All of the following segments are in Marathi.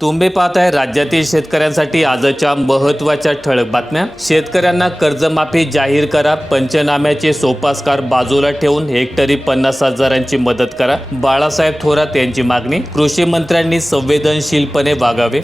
तुम्ही आहे राज्यातील शेतकऱ्यांसाठी आजच्या महत्त्वाच्या ठळक बातम्या. शेतकऱ्यांना कर्जमाफी जाहीर करा पंचनाम्याचे सोपास्कार बाजूला ठेवून हेक्टरी पन्नास हजारांची मदत करा बाळासाहेब थोरात यांची मागणी. कृषी मंत्र्यांनी संवेदनशीलपणे वागावे.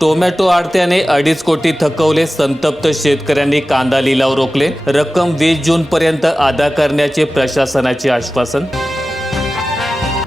टोमॅटो आडत्याने अडीच कोटी थकवले संतप्त शेतकऱ्यांनी कांदा लिलाव रोखले. रक्कम वीस जूनपर्यंत अदा करण्याचे प्रशासनाचे आश्वासन.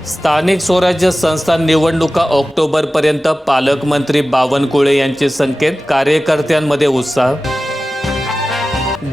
स्थानिक स्वराज्य संस्था निवडणुका ऑक्टोबरपर्यंत पालकमंत्री बावनकुळे यांचे संकेत कार्यकर्त्यांमध्ये उत्साह.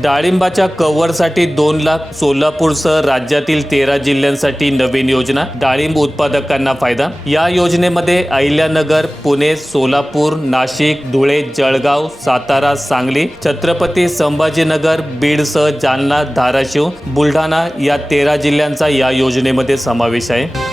डाळिंबाच्या कव्हरसाठी दोन लाख सोलापूरसह राज्यातील तेरा जिल्ह्यांसाठी नवीन योजना डाळिंब उत्पादकांना फायदा. या योजनेमध्ये अहिल्यानगर पुणे सोलापूर नाशिक धुळे जळगाव सातारा सांगली छत्रपती संभाजीनगर बीडसह जालना धाराशिव बुलढाणा या तेरा जिल्ह्यांचा या योजनेमध्ये समावेश आहे.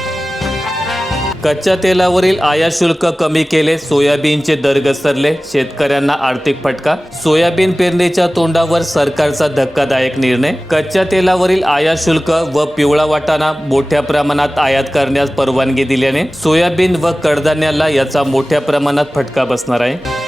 कच्च्या तेलावरील आयात शुल्क कमी केले सोयाबीनचे दर घसरले शेतकऱ्यांना आर्थिक फटका सोयाबीन पेरणीच्या तोंडावर सरकारचा धक्कादायक निर्णय. कच्च्या तेलावरील आयात शुल्क व पिवळा वाटाणा मोठ्या प्रमाणात आयात करण्यास परवानगी दिल्याने सोयाबीन व कडधान्याला याचा मोठ्या प्रमाणात फटका बसणार आहे.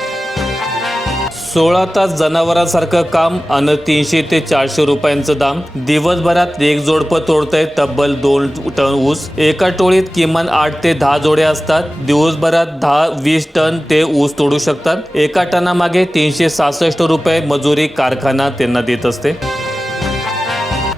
सोळा तास जनावरांसारखं काम अन तीनशे ते चारशे रुपयांचं दाम. दिवसभरात एक जोडपं तोडतंय तब्बल दोन टन ऊस. एका टोळीत किमान आठ ते दहा जोड्या असतात. दिवसभरात दहा वीस टन ते ऊस तोडू शकतात. एका टनामागे तीनशे सहासष्ट रुपये मजुरी कारखाना त्यांना देत असते.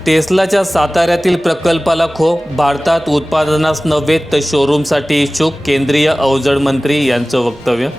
टेस्लाच्या साताऱ्यातील प्रकल्पाला खो भारतात उत्पादनास नव्हे तर शोरूमसाठी इच्छुक केंद्रीय अवजड मंत्री यांचं वक्तव्य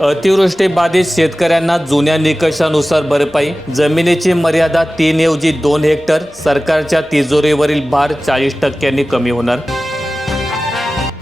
अतिवृष्टी बाधित शेतकऱ्यांना जुन्या निकषानुसार भरपाई जमिनीची मर्यादा तीन ऐवजी दोन हेक्टर सरकारच्या तिजोरीवरील भार चाळीस टक्क्यांनी कमी होणार.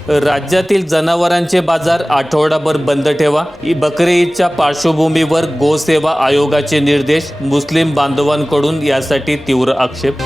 राज्यातील जनावरांचे बाजार आठवडाभर बंद ठेवा. इ- बकरी ईदच्या पार्श्वभूमीवर गोसेवा आयोगाचे निर्देश मुस्लिम बांधवांकडून यासाठी तीव्र आक्षेप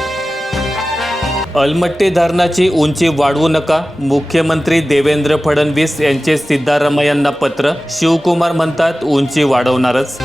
अलमट्टी धरणाची उंची वाढवू नका. मुख्यमंत्री देवेंद्र फडणवीस यांचे सिद्धारामय्यांना पत्र. शिवकुमार म्हणतात उंची वाढवणारच.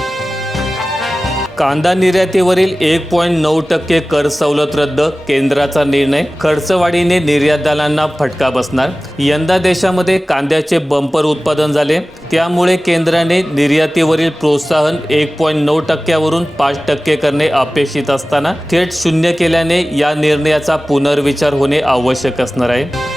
कांदा निर्यातीवरील एक पॉईंट नऊ टक्के कर सवलत रद्द केंद्राचा निर्णय. खर्चवाढीने निर्यातदारांना फटका बसणार. यंदा देशामध्ये कांद्याचे बंपर उत्पादन झाले. त्यामुळे केंद्राने निर्यातीवरील प्रोत्साहन एक पॉईंट नऊ टक्क्यावरून पाच टक्के करणे अपेक्षित असताना थेट शून्य केल्याने या निर्णयाचा पुनर्विचार होणे आवश्यक असणार आहे.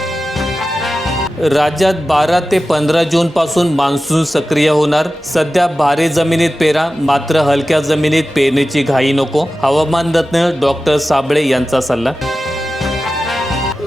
राज्यात बारा ते पंधरा जून पासून मान्सून सक्रिय होणार. सध्या भारी जमिनीत पेरा मात्र हलक्या जमिनीत पेरणीची घाई नको. हवामान तज्ज्ञ डॉक्टर साबळे यांचा सल्ला.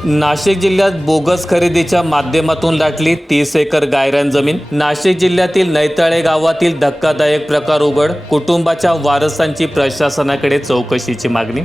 नाशिक जिल्ह्यात बोगस खरेदीच्या माध्यमातून लाटली तीस एकर गायरान जमीन. नाशिक जिल्ह्यातील नैताळे गावातील धक्कादायक प्रकार उघड. कुटुंबाच्या वारसांची प्रशासनाकडे चौकशीची मागणी.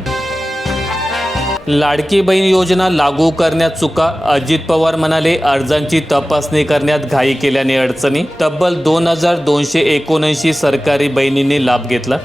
लाडकी बहीण योजना लागू करण्यात चुका. अजित पवार म्हणाले अर्जांची तपासणी करण्यात घाई केल्याने अडचणी. तब्बल दोन हजार दोनशे एकोणऐंशी सरकारी बहिणींनी लाभ घेतला.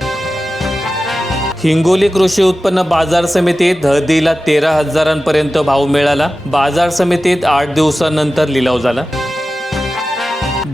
हिंगोली कृषी उत्पन्न बाजार समितीत हळदीला तेरा हजारांपर्यंत भाव मिळाला. बाजार समितीत आठ दिवसानंतर लिलाव झाला.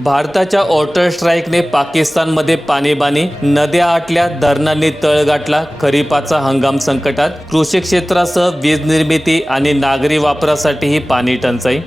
भारताच्या ऑटर स्ट्राईकने पाकिस्तानमध्ये पाणीबाणी नद्या आटल्या धरणांनी तळ गाठला खरीपाचा हंगाम संकटात. कृषी क्षेत्रासह वीज निर्मिती आणि नागरी वापरासाठीही पाणी टंचाई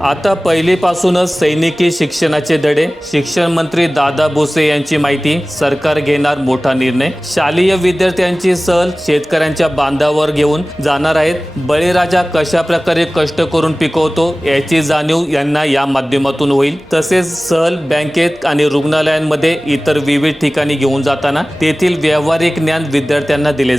आता पहिलीपासूनच सैनिकी शिक्षणाचे धडे. शिक्षण मंत्री दादा भुसे यांची माहिती. सरकार घेणार मोठा निर्णय. शालेय विद्यार्थ्यांची सहल शेतकऱ्यांच्या बांधावर घेऊन जाणार आहेत. बळीराजा कशा प्रकारे कष्ट करून पिकवतो याची जाणीव यांना या माध्यमातून होईल. तसेच सहल बँकेत आणि रुग्णालयांमध्ये इतर विविध ठिकाणी घेऊन जाताना तेथील व्यावहारिक ज्ञान विद्यार्थ्यांना दिले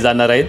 जाणार आहेत.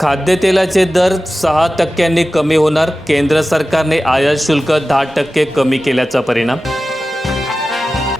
खाद्यतेलाचे दर सहा टक्क्यांनी कमी होणार. केंद्र सरकारने आयात शुल्क दहा टक्के कमी केल्याचा परिणाम.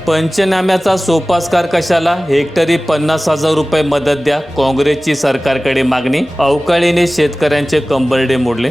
पंचनाम्याचा सोपास्कार कशाला? हेक्टरी पन्नास हजार रुपये मदत द्या. काँग्रेसची सरकारकडे मागणी. अवकाळीने शेतकऱ्यांचे कंबरडे मोडले.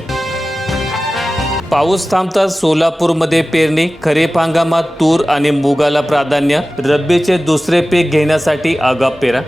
पाऊस थांबताच सोलापूरमध्ये पेरणी. खरीप हंगामात तूर आणि मुगाला प्राधान्य. रब्बीचे दुसरे पीक घेण्यासाठी आगाप पेरा.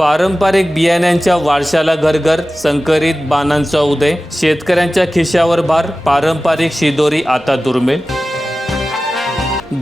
पारंपरिक बियाण्यांच्या वारशाला घरघर संकरित बाणांचा उदय शेतकऱ्यांच्या खिशावर भार पारंपरिक शिदोरी आता दुर्मिळ.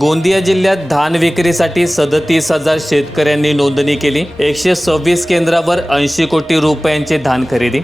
गोंदिया जिल्ह्यात धान विक्रीसाठी सदतीस हजार शेतकऱ्यांनी नोंदणी केली. एकशे सव्वीस केंद्रावर ऐंशी कोटी रुपयांचे धान खरेदी.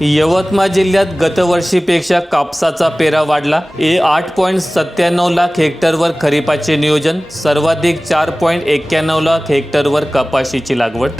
यवतमाळ जिल्ह्यात गतवर्षीपेक्षा कापसाचा पेरा वाढला. ए आठ पॉईंट सत्त्याण्णव लाख हेक्टरवर खरीपाचे नियोजन सर्वाधिक चार पॉईंट एक्क्याण्णव लाख हेक्टरवर कपाशीची लागवड.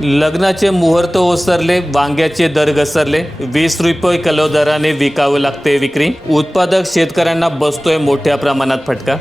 लग्नाचे मुहूर्त ओसरले वांग्याचे दर घसरले. वीस रुपये किलो दराने विकावे लागते विक्री. उत्पादक शेतकऱ्यांना बसतोय मोठ्या प्रमाणात फटका.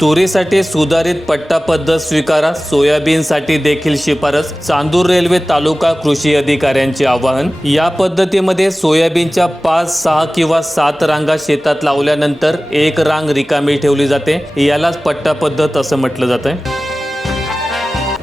तुरीसाठी सुधारित पट्टा पद्धत स्वीकारा. सोयाबीनसाठी देखील शिफारस. चांदूर रेल्वे तालुका कृषी अधिकाऱ्यांचे आवाहन. या पद्धतीमध्ये सोयाबीनच्या पाच सहा किंवा सात रांगा शेतात लावल्यानंतर एक रांग रिकामी ठेवली जाते. यालाच पट्टा पद्धत असं म्हटलं जातं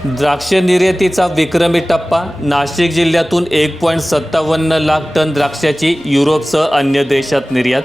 द्राक्ष निर्यातीचा विक्रमी टप्पा. नाशिक जिल्ह्यातून एक पॉईंट सत्तावन्न लाख टन द्राक्षाची युरोपसह अन्य देशात निर्यात.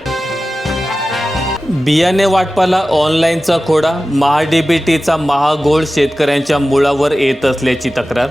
बियाणे वाटपाला ऑनलाईनचा खोडा महाडीबीटीचा महाघोळ शेतकऱ्यांच्या मुळावर येत असल्याची तक्रार.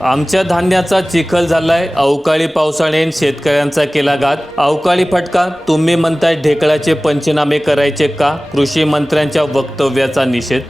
आमच्या धान्याचा चिखल झालाय अवकाळी पावसाने शेतकऱ्यांचा केला घात. अवकाळी फटका तुम्ही म्हणताय ढेकळाचे पंचनामे करायचे का? कृषी मंत्र्यांच्या वक्तव्याचा निषेध.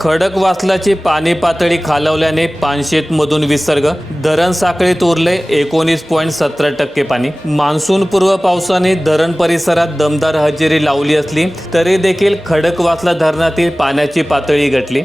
खडकवासलाची पाणी पातळी खालवल्याने पानशेतमधून विसर्ग धरण साखळीत उरले एकोणीस पॉईंट सतरा टक्के पाणी. मान्सूनपूर्व पावसाने धरण परिसरात दमदार हजेरी लावली असली तरी देखील खडकवासला धरणातील पाण्याची पातळी घटली.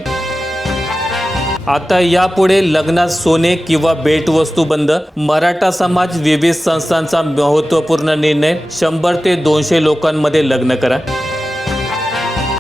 आता यापुढे लग्नात सोने किंवा भेटवस्तू बंद मराठा समाज विविध संस्थांचा महत्त्वपूर्ण निर्णय शंभर ते दोनशे लोकांमध्ये लग्न करा.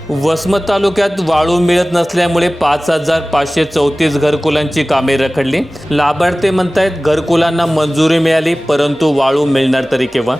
वसमत तालुक्यात वाळू मिळत नसल्यामुळे पाच हजार पाचशे चौतीस घरकुलांची कामे रखडली. लाभार्थी म्हणतायत घरकुलांना मंजुरी मिळाली परंतु वाळू मिळणार तरी केव्हा?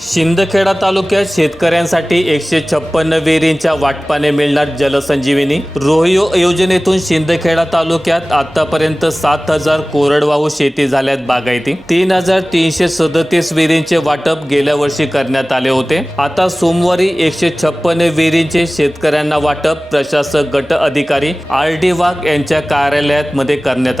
शिंदखेडा तालुक्यात शेतकऱ्यांसाठी एकशे छप्पन्न विहिरींच्या वाटपाने मिळणार जलसंजीवनी. रोहियो योजनेतून शिंदखेडा तालुक्यात आतापर्यंत सात हजार कोरडवाहू शेती झाल्यात बागायती. तीन हजार तीनशे सदतीस विहिरींचे वाटप गेल्या वर्षी करण्यात आले होते. आता सोमवारी एकशे छप्पन्न विहिरींचे शेतकऱ्यांना वाटप प्रशासक गट अधिकारी आर डी वाघ यांच्या कार्यालयात मध्ये करण्यात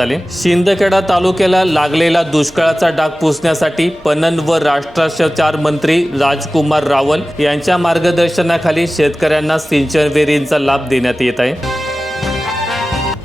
आले. शिंदखेडा तालुक्याला लागलेला दुष्काळाचा डाग पुसण्यासाठी पणन व राष्ट्राचार मंत्री मंत्री राजकुमार रावल यांच्या मार्गदर्शनाखाली शेतकऱ्यांना सिंचन विहिरींचा लाभ देण्यात येत आहे.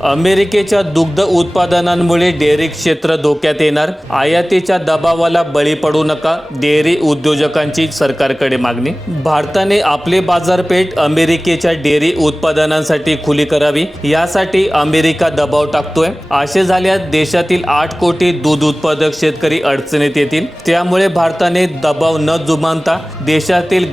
अमेरिकेच्या दुग्ध उत्पादनांमुळे डेअरी क्षेत्र धोक्यात येणार. आयातीच्या दबावाला बळी पडू नका डेअरी उद्योजकांची सरकारकडे मागणी. भारताने आपली बाजारपेठ अमेरिकेच्या डेअरी उत्पादनांसाठी खुली करावी यासाठी अमेरिका दबाव टाकतोय. असे झाल्यास देशातील आठ कोटी दूध उत्पादक शेतकरी अडचणीत येतील. त्यामुळे भारताने दबाव न जुमानता देशातील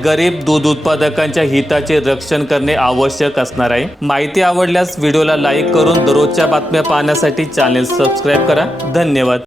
गरीब दूध उत्पादकांच्या हिताचे रक्षण करणे आवश्यक असणार आहे. माहिती आवडल्यास व्हिडिओला लाईक करून दररोजच्या बातम्या पाहण्यासाठी चॅनेल सबस्क्राईब करा. धन्यवाद.